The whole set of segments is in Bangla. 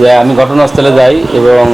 যে আমি ঘটনাস্থলে যাই এবং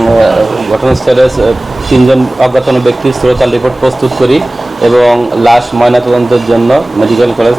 ঘটনাস্থলে তিনজন অজ্ঞাতন ব্যক্তির শ্রোতাল রিপোর্ট প্রস্তুত করি এবং লাশ ময়নাতদন্তের জন্য মেডিকেল কলেজ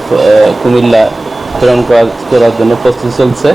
কুমিল্লা প্রেরণ করা করার জন্য প্রস্তুতি চলছে।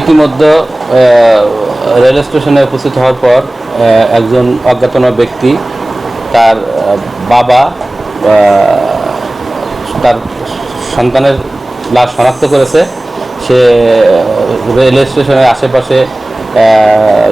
ইতিমধ্যে রেল স্টেশনে উপস্থিত হওয়ার পর একজন অজ্ঞাতনা ব্যক্তি তার বাবা তার সন্তানের লাশ শনাক্ত করেছে। সে রেল স্টেশনের আশেপাশে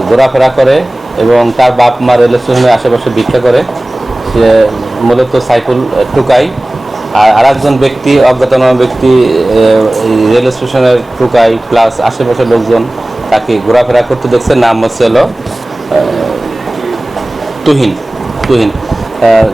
ঘোরাফেরা করে এবং তার বাপ মা রেল স্টেশনের আশেপাশে ভিক্ষা করে, সে মূলত সাইফুল টুকাই। আর আরেকজন ব্যক্তি, অজ্ঞাতনামা ব্যক্তি রেল স্টেশনের টুকাই প্লাস আশেপাশের লোকজন তাকে ঘোরাফেরা করতে দেখছে। নাম হচ্ছে হলো তুহিন তুহিন।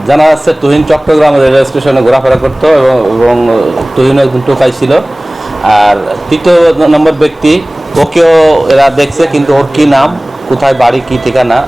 জানা যাচ্ছে তুহিন চট্টগ্রাম রেলওয়ে স্টেশনে ঘোরাফেরা করতো এবং এবং তুহিন একজন টোকাই ছিল। আর তৃতীয় নম্বর ব্যক্তি, ওকেও এরা দেখছে, কিন্তু ওর কি নাম, কোথায় বাড়ি, কি ঠিকানা,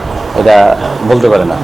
এটা বলতে পারে না।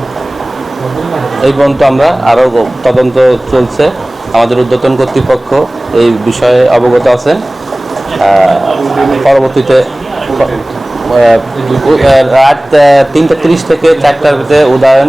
এই পর্যন্ত আমরা আরও তদন্ত চলছে। আমাদের উদ্যতন কর্তৃপক্ষ এই বিষয়ে অবগত আছেন পরবর্তীতে রাত তিনটা তিরিশ থেকে চারটার ভিতরে উদয়ন,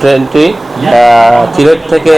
ট্রেনটি সিলেট থেকে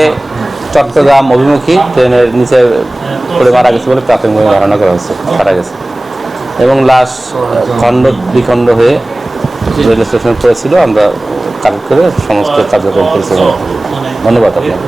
চট্টগ্রাম অভিমুখী ট্রেনের নিচে পড়ে মারা গেছে বলে প্রাথমিকভাবে ধারণা করা হয়েছে, মারা গেছে। এবং লাশ খণ্ড বিখণ্ড হয়ে রেল স্টেশনে পড়েছিল। আমরা কাল করে সমস্ত কার্যক্রম করেছি ধন্যবাদ আপনাকে।